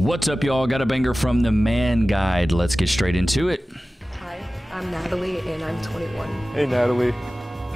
What's up, y'all? Got a banger from the Man Guide. Let's get straight into it. Hi, I'm Natalie and I'm 21. Hey, Natalie.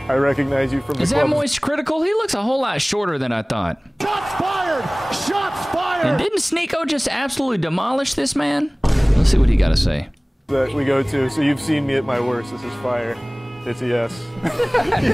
I recognize you from the Is that club. Moist Critical? He looks a whole lot shorter than I thought. Shots fired! Shots fired! And didn't Sneako just absolutely demolish this man? Let's see what he got to say. that we go to. So you've seen me at my worst. This is fire. It's a yes.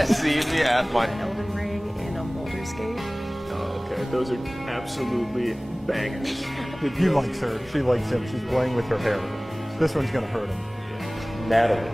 See me at my. Elden Ring and a Baldur's Gate. Oh, okay. Those are absolutely bangers. He likes her. She likes him. She's playing with her hair. This one's gonna hurt him. Natalie.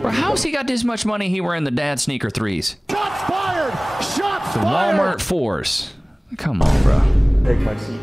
Bro, how's he got this much money he wearing the dad sneaker threes? Shots fired! Shots The fired! Walmart fours. Come on, bro. Take my seat.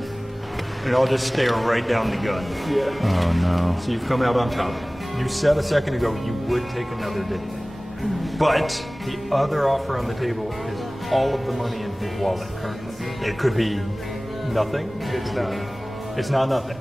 And I'll just stare right down the gun. Yeah. Oh, no. So you've come out on top. You said a second ago you would take another date. But the other offer on the table is all of the money in his wallet currently. It could be nothing. It's not. It's not nothing.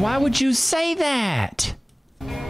Why would you say that?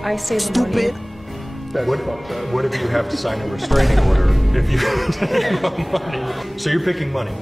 I say the money. That's What, what if you have to sign a restraining order if you take money? So you're picking money.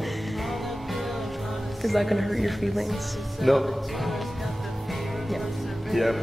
Is that gonna hurt your feelings? Nope. Yeah. Yep.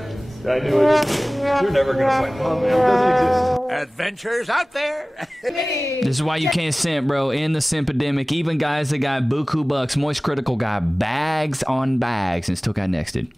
I knew it. You're never gonna find Oh love. man, it doesn't exist. Adventures out there. This is why you can't simp, bro. In the simpidemic, even guys that got buku bucks, Moist Critical got bags on bags and still got nexted.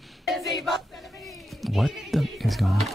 What the is going on?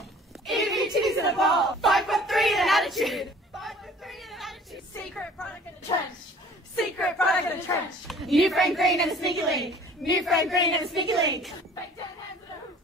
EVT's in a ball. Five foot three in an attitude. Five foot three in an attitude. Secret product in the trench. Secret product in the trench. New friend green and a sneaky link. New friend green and a sneaky link. Fake dead hands in a hoop.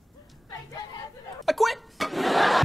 Fake dead hands in a hoop. I quit.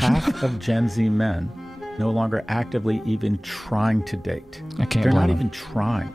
half of Gen Z men no longer actively even trying to date. I can't They're not them. even trying.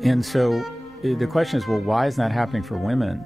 And so uh, the question is, well, why isn't that happening for women?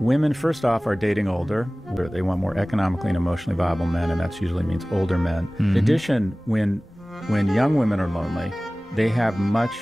Women, first off, are dating older. where They want more economically and emotionally viable men, and that usually means older men. In addition, when when young women are lonely, they have much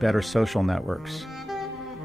better social networks.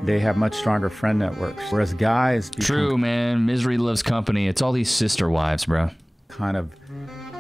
They have much stronger friend networks. Whereas guys become True, man. Misery loves company. It's all these sister wives, bro. kind of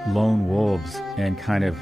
lone wolves and kind of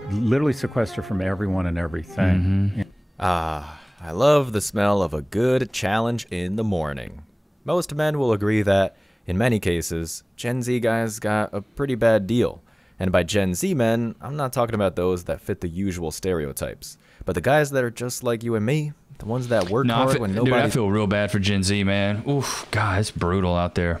literally sequester from everyone and everything. Ah, I love the smell of a good challenge in the morning. Most men will agree that, in many cases, Gen Z guys got a pretty bad deal. And by Gen Z men, I'm not talking about those that fit the usual stereotypes, but the guys that are just like you and me, the ones that work No, I hard feel, when dude, I feel real bad for Gen Z, man. Oof, God, it's brutal out there.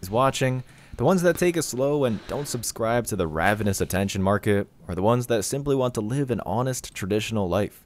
He's watching, the ones that take it slow and don't subscribe to the ravenous attention market, are the ones that simply want to live an honest, traditional life.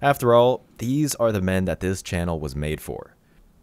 After all, these are the men that this channel was made for.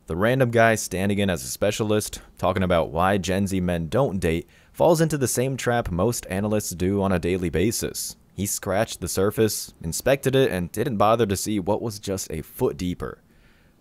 The random guy standing in as a specialist, talking about why Gen Z men don't date, falls into the same trap most analysts do on a daily basis. He scratched the surface, inspected it, and didn't bother to see what was just a foot deeper.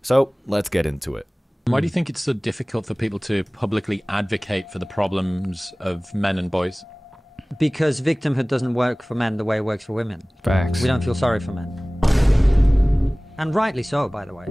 So, let's get into it. Why do you hmm. think it's so difficult for people to publicly advocate for the problems of men and boys? Because victimhood doesn't work for men the way it works for women. Facts. We don't feel sorry for men. And rightly so, by the way.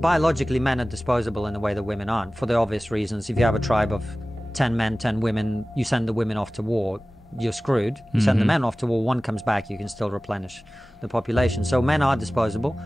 Biologically, men are disposable in a way that women aren't, for the obvious reasons. If you have a tribe of 10 men, 10 women, you send the women off to war, you're screwed. You send the mm-hmm. men off to war, one comes back, you can still replenish the population. So men are disposable,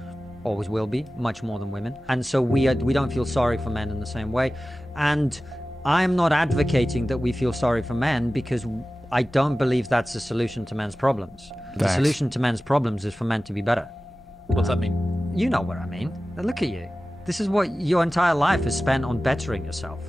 always will be, much more than women. And so we, are, we don't feel sorry for men in the same way. And I'm not advocating that we feel sorry for men because I don't believe that's the solution to men's problems. The solution to men's problems is for men to be better. What's that mean? You know what I mean. Look at you. This is what your entire life is spent on bettering yourself.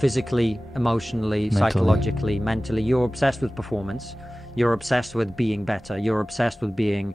Physically, emotionally, psychologically, mentally. You're obsessed with performance. You're obsessed with being better. You're obsessed with being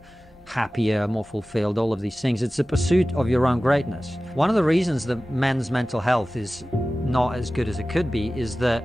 happier, more fulfilled, all of these things. It's a pursuit of your own greatness. One of the reasons that men's mental health is not as good as it could be is that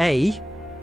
A,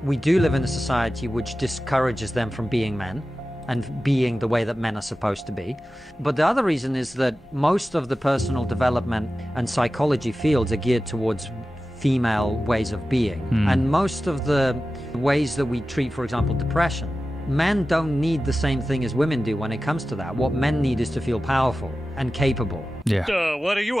we do live in a society which discourages them from being men and being the way that men are supposed to be. But the other reason is that most of the personal development and psychology fields are geared towards female ways of being. Hmm. And most of the ways that we treat, for example, depression, men don't need the same thing as women do when it comes to that. What men need is to feel powerful and capable. Yeah. Uh, what are you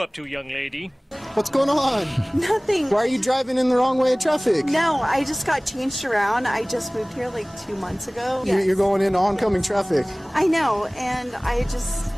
up to, young lady? What's going on? Nothing. Why are you driving in the wrong way of traffic? No, I just got changed around. I just moved here like two months ago. You're, you're going in oncoming traffic. I know, and I just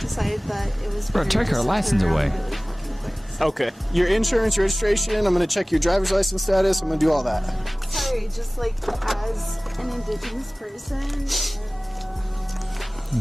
decided that it was. Bro, take to her license away. really fucking place. Okay. Your insurance, registration, I'm gonna check your driver's license status, I'm gonna do all that. Sorry, just like as an indigenous person, Is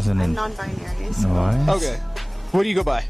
it I'm non-binary. So What? Okay. What do you go by?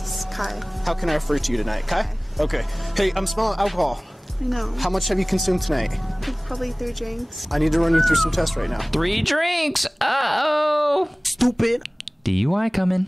It's Kai. How can I refer to you tonight? Kai? Okay. Hey, I'm smelling alcohol. I know. How much have you consumed tonight? Like probably three drinks. I need to run you through some tests right now. Three drinks. Uh oh. Stupid. DUI coming.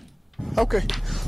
Okay.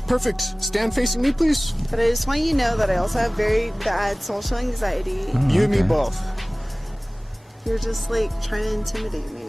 Perfect. Stand facing me, please. But I just want you to know that I also have very bad social anxiety. you and me both. You're just like trying to intimidate me.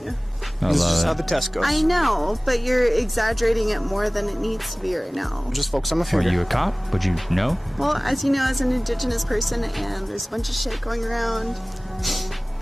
I this is love just it. how the test goes. I know, but you're exaggerating it more than it needs to be right now. Just focus on my Were finger. you a cop? Would you know? Well, as you know, as an indigenous person, and there's a bunch of shit going around,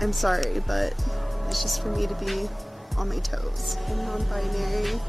I'm sorry, but it's just for me to be on my toes. I'm non-binary.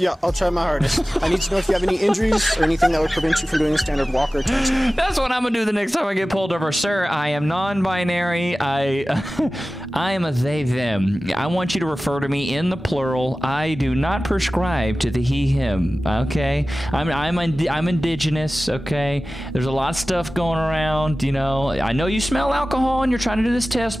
Yeah, I'll try my hardest. I need to know if you have any injuries or anything that would prevent you from doing a standard walk or attention. That's what I'm gonna do the next time I get pulled over, sir. I am non-binary. I, I am a they them. I want you to refer to me in the plural. I do not prescribe to the he him. Okay, I'm I'm I'm indigenous. Okay, there's a lot of stuff going around. You know, I know you smell alcohol and you're trying to do this test,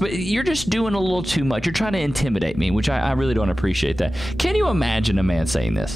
but you're just doing a little too much. You're trying to intimidate me, which I, I really don't appreciate. That. Can you imagine a man saying this?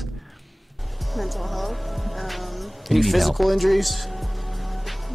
Mental health. Um, Any You need physical injuries?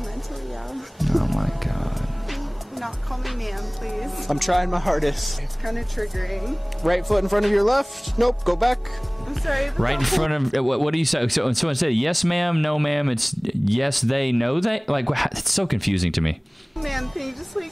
mental, yeah. Oh my god. Not call me ma'am, please. I'm trying my hardest. It's kind of triggering. Right foot in front of your left. Nope, go back. I'm sorry. Right in front of what, what do you say? So someone said yes, ma'am, no, ma'am. It's yes, they, no, they. Like it's so confusing to me. Man, can you just like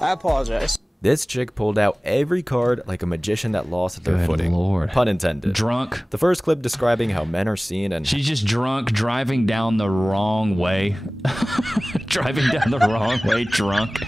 I apologize. This chick pulled out every card like a magician that lost their Good footing. lord. Pun intended. Drunk. The first clip describing how men are seen and She's just drunk, driving down the wrong way. driving down the wrong way, drunk.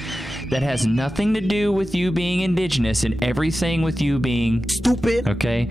That has nothing to do with you being indigenous and everything with you being stupid. Okay.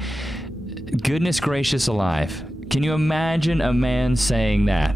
Goodness gracious alive. Can you imagine a man saying that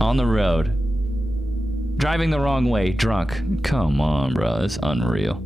on the road? Driving the wrong way, drunk. Come on, bro. That's unreal.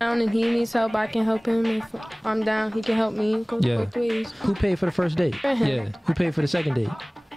down and he needs help, I can help him. If I'm down, he can help me. It goes Yeah. both ways. Who paid for the first date? Yeah. Who paid for the second date?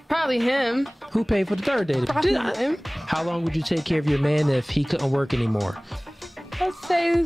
Probably him. Who paid for the third date? Probably him. How long would you take care of your man if he couldn't work anymore? Let's say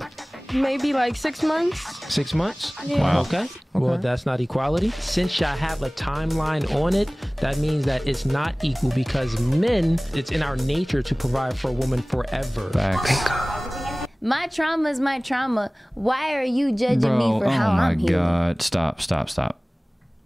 maybe like six months. Six months? Yeah. Wow. Okay. Well, that's not equality. Since I have a timeline on it, that means that it's not equal because men, it's in our nature to provide for a woman forever. Facts. My trauma is my trauma. Why are you judging Bro, me for oh how I'm healing? god. Stop, stop, stop.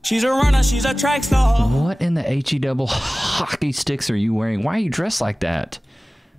She's a runner, she's a track star. What in the HE double hockey sticks are you wearing? Why are you dressed like that?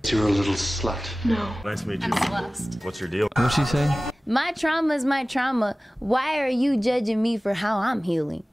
You're a little slut. No. Nice to meet you. I'm Celeste. What's your deal? What'd she say? My trauma is my trauma. Why are you judging me for how I'm healing?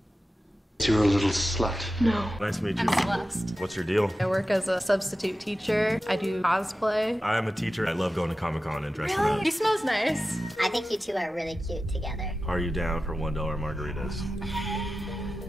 You're a little slut. No. Nice to meet you. I'm Celeste. What's your deal? I work as a substitute teacher. I do cosplay. I'm a teacher. I love going to Comic Con and dressing Really? up. He smells nice. I think you two are really cute together. Are you down for one dollar margaritas?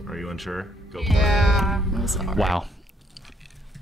Are you unsure? Go for Yeah. I'm sorry. Wow.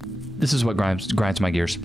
This is what grinds grinds my gears.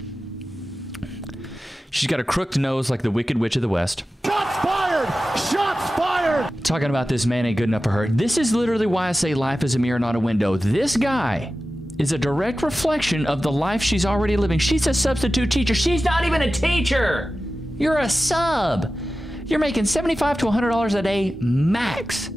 She's got a crooked nose like the Wicked Witch of the West. Shots fired! Shots fired! Talking about this man ain't good enough for her. This is literally why I say life is a mirror, not a window. This guy is a direct reflection of the life she's already living. She's a substitute teacher. She's not even a teacher. You're a sub. You're making 75 to $100 a day max.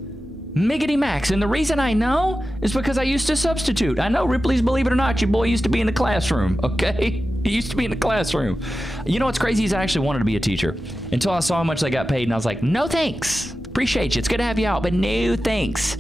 Miggity max. And the reason I know is because I used to substitute. I know Ripley's Believe It or Not, your boy used to be in the classroom, okay? He used to be in the classroom. You know what's crazy is I actually wanted to be a teacher until I saw how much they got paid and I was like, no thanks. Appreciate you. It's good to have you out, but no thanks.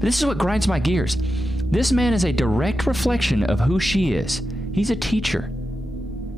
This is what grinds my gears. This man is a direct reflection of who she is. He's a teacher.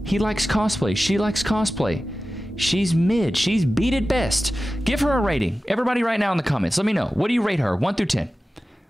He likes cosplay. She likes cosplay. She's mid. She's beat at best. Give her a rating. Everybody right now in the comments, let me know. What do you rate her? 1 through 10.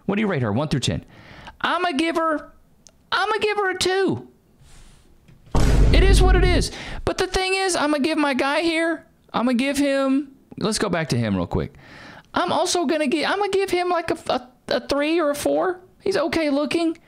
What do you rate her? 1 through 10. I'm going to give her I'm going to give her a 2. It is what it is. But the thing is, I'm going to give my guy here, I'm going to give him Let's go back to him real quick. I'm also going to give I'm going to give him like a, a a 3 or a 4. He's okay looking.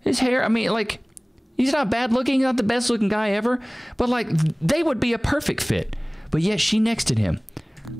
His hair, I mean like He's not bad looking, not the best looking guy ever, but like they would be a perfect fit. But yet she nexted him.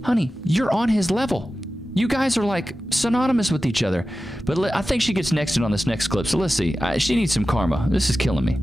Honey, you're on his level. You guys are like synonymous with each other. But I think she gets nexted on this next clip. So let's see. I, she needs some karma. This is killing me.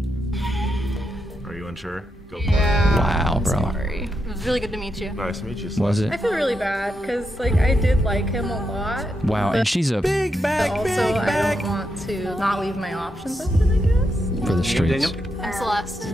Are you unsure? Go Yeah. Wow, bro. Sorry. It was really good to meet you. Nice to meet you. Was it? I feel really bad because like I did like him a lot. Wow, and she's a big bag, but also big I bag. don't want to not leave my options open. I guess. for the streets. I'm Celeste.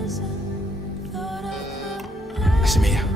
Nice to meet you.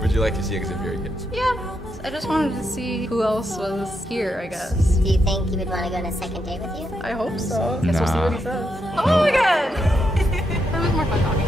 Would you like to see Xavier again? Yeah. I just wanted to see who else was here. I guess. Do you think you would want to go on a second date with you? I hope so. Guess we'll see what he says. Oh my god. that was more fun talking.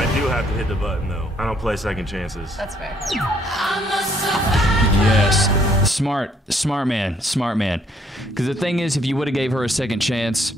I do have to hit the button though. I don't play second chances. That's fair. Yes. Smart, smart man, smart man. Because the thing is, if you would have gave her a second chance,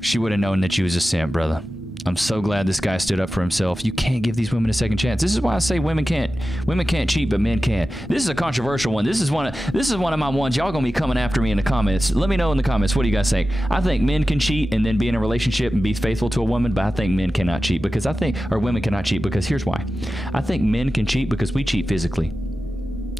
she would have known that you was a simp, brother. I'm so glad this guy stood up for himself. You can't give these women a second chance. This is why I say women can't. Women can't cheat, but men can. This is a controversial one. This is one. Of, this is one of my ones. Y'all gonna be coming after me in the comments. Let me know in the comments. What do you guys think? I think men can cheat and then be in a relationship and be faithful to a woman, but I think men cannot cheat because I think, or women cannot cheat because here's why. I think men can cheat because we cheat physically.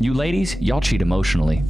You ladies, y'all cheat emotionally.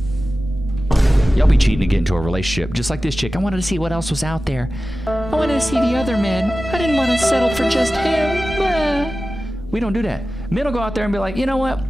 Y'all be cheating to get into a relationship, just like this chick. I wanted to see what else was out there. I wanted to see the other men. I didn't want to settle for just him. We don't do that. Men will go out there and be like, you know what?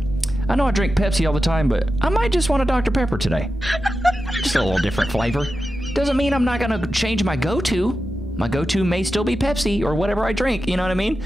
I know I drink Pepsi all the time, but I might just want a Dr. Pepper today. just a little different flavor. Doesn't mean I'm not going to change my go to. My go to may still be Pepsi or whatever I drink, you know what I mean?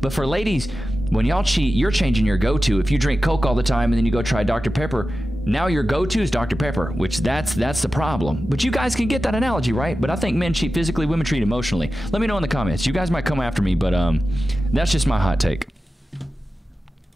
But for ladies, when y'all cheat, you're changing your go to. If you drink Coke all the time and then you go try Dr. Pepper, now your go-to is Dr. Pepper, which that's that's the problem. But you guys can get that analogy, right? But I think men cheat physically, women treat emotionally. Let me know in the comments. You guys might come after me, but um, that's just my hot take.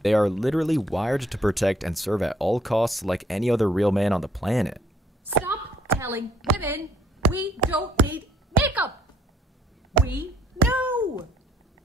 They are literally wired to protect and serve at all costs like any other real man on the planet. Stop telling women we don't need makeup. We know.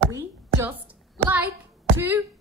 We just like to wear it. Halas.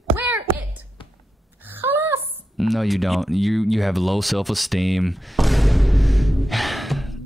No, you don't. You you have low self-esteem.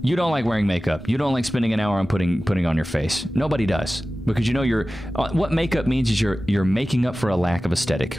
You don't like wearing makeup. You don't like spending an hour on putting putting on your face. Nobody does because you know you're. Uh, what makeup means is you're you're making up for a lack of aesthetic.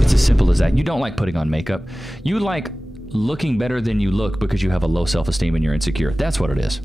It's as simple as that. You don't like putting on makeup. You like looking better than you look because you have a low self-esteem and you're insecure. That's what it is.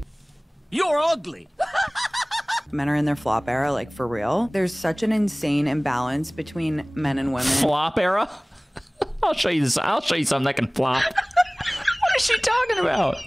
You're ugly. Men are in their flop era, like for real. There's such an insane imbalance between men and women. Flop era? I'll show you this. I'll show you something that can flop. what is she talking about?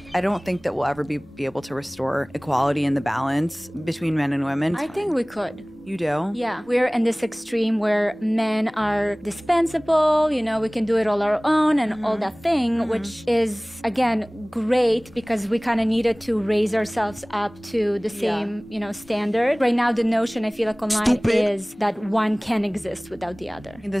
I don't think that we'll ever be, be able to restore equality and the balance between men and women. I think we could. You do? Yeah, we're in this extreme where men are dispensable, you know, we can do it all our own and all that thing, which is, again, great because we kind of needed to raise ourselves up to the same, you know, standard. Right now, the notion I feel like online is that one can exist without the other. The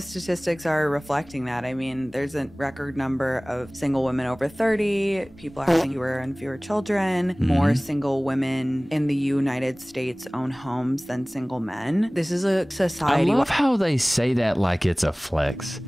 statistics are reflecting that. I mean, there's a record number of single women over 30. People are having fewer and fewer children. More Mhm. single women in the United States own homes than single men. This is a society. I love how they say that like it's a flex.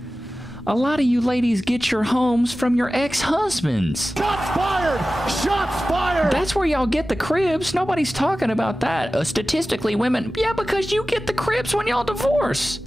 A lot of you ladies get your homes from your ex-husbands. Shots fired! Shots fired! That's where y'all get the cribs. Nobody's talking about that. Uh, statistically, women, yeah, because you get the cribs when y'all divorce.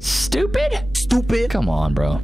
Stupid? Stupid. Come on, bro.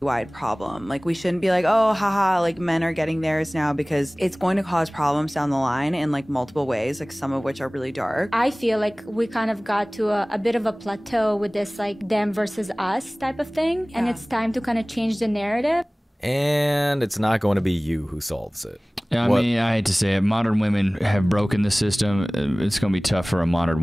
Wide problem. Like we shouldn't be like, oh, haha, like men are getting theirs now because it's going to cause problems down the line in like multiple ways, like some of which are really dark. I feel like we kind of got to a, a bit of a plateau with this like them versus us type of thing. And it's time to kind of change the narrative. And it's not going to be you who solves it. I What- mean, I hate to say it. Modern women have broken the system. Uh, It's going to be tough for a modern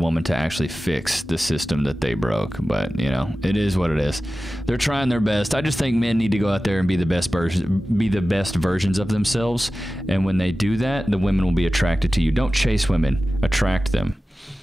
woman to actually fix the system that they broke. But you know, it is what it is. They're trying their best. I just think men need to go out there and be the best version, be the best versions of themselves. And when they do that, the women will be attracted to you. Don't chase women. Attract them.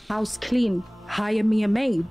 House clean. Hire me a maid.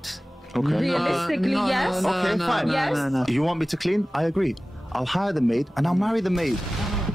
Okay. Realistically, yes. Okay, fine. yes. You want me to clean? I agree. I'll hire the maid and I'll marry the maid.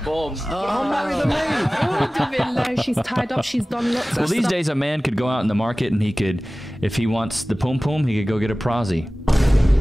Boom. Oh, I'll marry the maid. Oh, Davila, she's tied up. She's done lots Well, of these stuff. days, a man could go out in the market and he could, if he wants the pum pum, he could go get a prosy.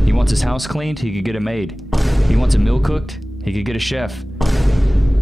He wants his house cleaned, he could get a maid. He wants a meal cooked, he could get a chef.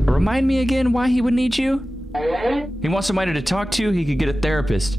Remind me again why he would need you? He wants somebody to talk to, he could get a therapist.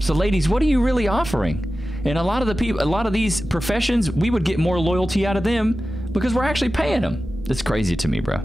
So, ladies, what are you really offering? And a lot of the people, a lot of these professions, we would get more loyalty out of them because we're actually paying them. That's crazy to me, bro.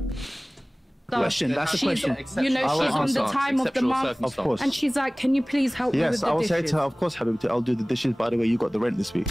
Question, that's a question. You know, she's on the time of the month. Of course. and she's like, "Can you please help me with the Yes, the I will say dishes?" to her, of course, Habibti, I'll do the dishes. By the way, you got the rent this week.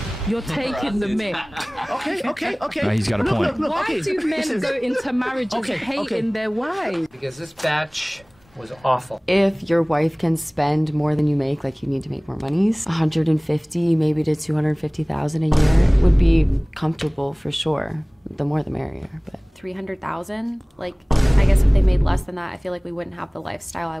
You're taking the mic. Okay, okay, okay. No, he's got a Look, point. look, look, Why okay. do men go into marriages Okay, hating okay. their wives? Because this batch was awful. If your wife can spend more than you make, like you need to make more monies, 150 maybe to 250,000 a year would be comfortable for sure. The more the merrier, but 300,000. Like, I guess if they made less than that, I feel like we wouldn't have the lifestyle I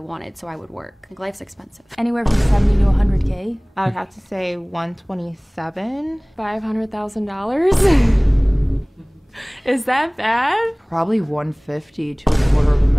wanted, so I would work. Like, life's expensive. Anywhere from 70 to 100K. I would have to say 127. $500,000? Is that bad? Probably 150 to a quarter of a million a year.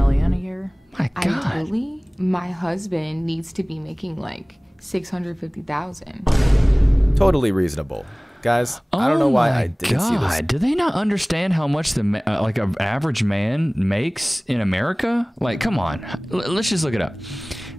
My God. Ideally, my husband needs to be making like 650,000. Totally reasonable. Guys, I don't know why Oh I didn't see this. God, Do they not understand how much the ma- uh, like an average man makes in America? Like, come on, L- let's just look it up.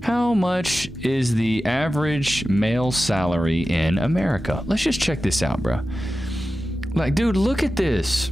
How much is the average male salary in America? Let's just check this out, bro. Like, dude, look at this.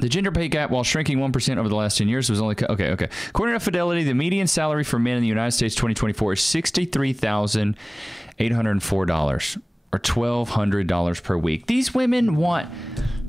The gender pay gap, while shrinking 1% over the last 10 years, was only. Okay, okay. According to Fidelity, the median salary for men in the United States 2024 is $63,804 or $1,200 per week. These women want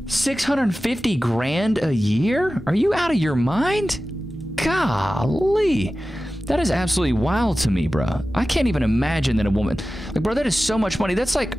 650 grand a year? Are you out of your mind? Golly. That is absolutely wild to me, bro. I can't even imagine that a woman, like, bro, that is so much money. That's like,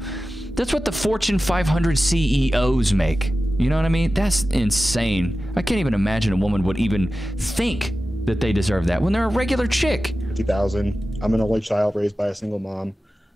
that's what the Fortune 500 CEOs make. You know what I mean? That's insane. I can't even imagine a woman would even think that they deserve that when they're a regular chick. 50,000. I'm an only child raised by a single mom.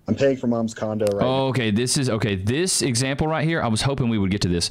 I'm paying for mom's condo right Oh, okay. This is okay. This example right here, I was hoping we would get to this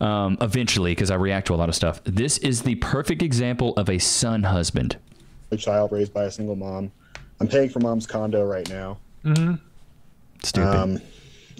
um, eventually because I react to a lot of stuff. This is the perfect example of a son husband. A child raised by a single mom. I'm paying for mom's condo right now. Mm-hmm. Stupid. Um,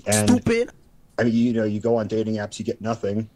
and Stupid. I mean, you know, you go on dating apps, you get nothing.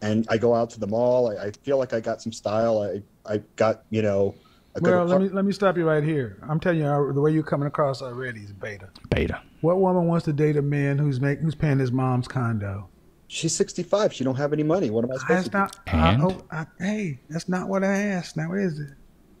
And I go out to the mall. I, I feel like I got some style. I, I got, you know, a good Well, let me let me stop you right here. I'm telling you, the way you're coming across already is beta. Beta. What woman wants to date a man who's make who's paying his mom's condo? She's 65. She don't have any money. What am I supposed That's to not. do? I, oh, I, hey, that's not what I asked. Now is it?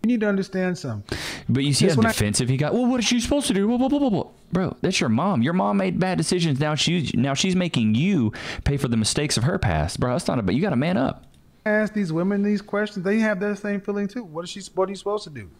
You need to understand something. But you see how one I- defensive he got. Well, what is she supposed to do? Blah, blah, blah, blah, blah. Bro, that's your mom. Your mom made bad decisions. Now she's now she's making you pay for the mistakes of her past, bro. That's not about. You got to man up. Ask these women these questions. They have that same feeling too. What is she? What are you supposed to do?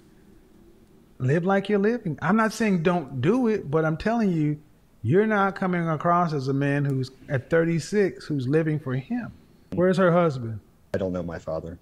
Live like you're living. I'm not saying don't do it, but I'm telling you, you're not coming across as a man who's at 36 who's living for him. Where's her husband? I don't know my father.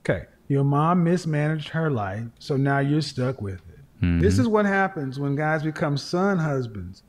Okay. Your mom mismanaged her life, so now you're stuck with it. This mm-hmm. is what happens when guys become son husbands.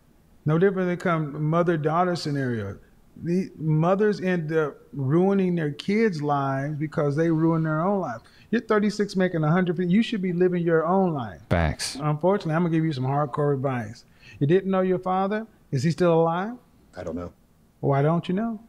No different than become mother daughter scenario. The mothers end up ruining their kids' lives because they ruin their own life. You're 36 making 100. You should be living your own life. Facts. Unfortunately, I'm gonna give you some hardcore advice. You didn't know your father? Is he still alive? I don't know. Why don't you know?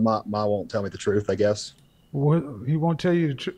Ma, Ma won't tell me the truth, I guess. What, he won't tell you the truth.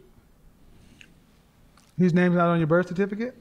His name's not on your birth certificate?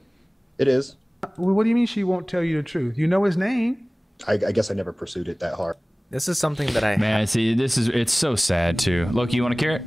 It is. Well, what do you mean she won't tell you the truth? You know his name. I, I guess I never pursued it that hard. This is something that I Man, see, this is it's so sad too. Loki, you want a carrot?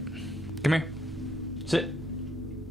Come here. Sit.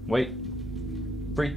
Wait. Free.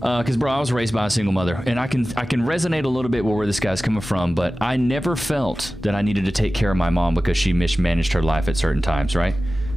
Uh, Because bro, I was raised by a single mother, and I can I can resonate a little bit with where this guy's coming from, but I never felt that I needed to take care of my mom because she mismanaged her life at certain times, right?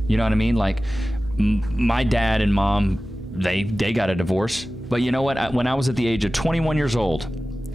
You know what I mean? Like m- my dad and mom, they they got a divorce, but you know what? I, when I was at the age of 21 years old,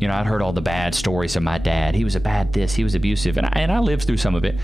you know, I'd heard all the bad stories of my dad. He was a bad this, he was abusive, and I, and I lived through some of it.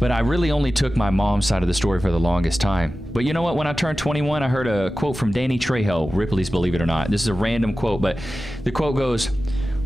But I really only took my mom's side of the story for the longest time. But you know what? When I turned 21, I heard a quote from Danny Trejo, Ripley's Believe It or Not. This is a random quote, but the quote goes,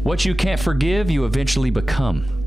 What you can't forgive, you eventually become.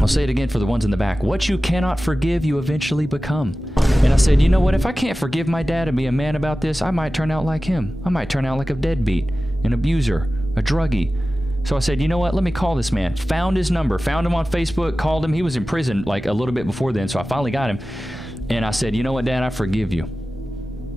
I'll say it again for the ones in the back. What you cannot forgive, you eventually become. And I said, you know what? If I can't forgive my dad and be a man about this, I might turn out like him. I might turn out like a deadbeat, an abuser, a druggie. So I said, you know what? Let me call this man. Found his number, found him on Facebook, called him. He was in prison like a little bit before then, so I finally got him. And I said, you know what, Dad? I forgive you.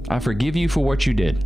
I forgive you for what you did.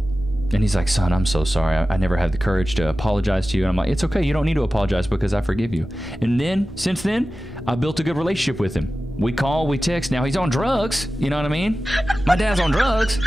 And he's like, son, I'm so sorry. I, I never had the courage to apologize to you. And I'm like, it's okay. You don't need to apologize because I forgive you. And then, since then, I built a good relationship with him. We call, we text. Now he's on drugs. You know what I mean? My dad's on drugs.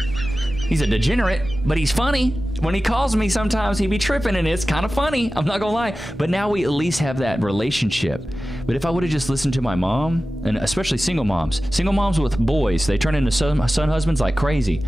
He's a degenerate, but he's funny. When he calls me, sometimes he be tripping, and it's kind of funny. I'm not gonna lie. But now we at least have that relationship. But if I would have just listened to my mom, and especially single moms, single moms with boys, they turn into son, son husbands like crazy.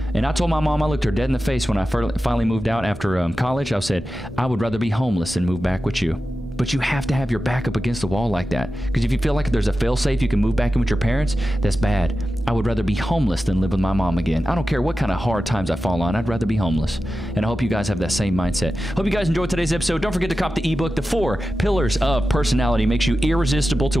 And I told my mom, I looked her dead in the face when I finally moved out after um, college. I said, I would rather be homeless than move back with you. But you have to have your back up against the wall like that. Because if you feel like there's a failsafe you can move back in with your parents, that's bad. I would rather be homeless than live with my mom again. I don't care what kind of hard times I fall on, I'd rather be homeless. And I hope you guys have that same mindset. Hope you guys enjoyed today's episode. Don't forget to cop the ebook, The Four Pillars of Personality. Makes you irresistible to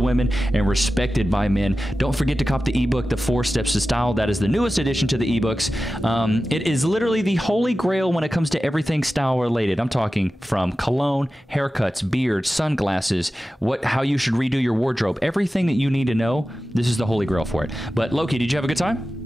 women and respected by men. Don't forget to cop the ebook, The Four Steps to Style. That is the newest addition to the ebooks. Um, it is literally the holy grail when it comes to everything style related. I'm talking from cologne, haircuts, sunglasses, what how you should redo your wardrobe, everything that you need to know. This is the holy grail for it. But Loki, did you have a good time?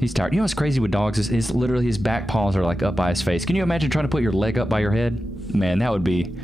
He's tired. You know what's crazy with dogs is, is literally his back paws are like up by his face. Can you imagine trying to put your leg up by your head? Man, that would be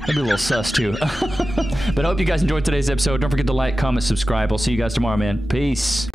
that'd be a little sus too. but I hope you guys enjoyed today's episode. Don't forget to like, comment, subscribe. I'll see you guys tomorrow, man. Peace.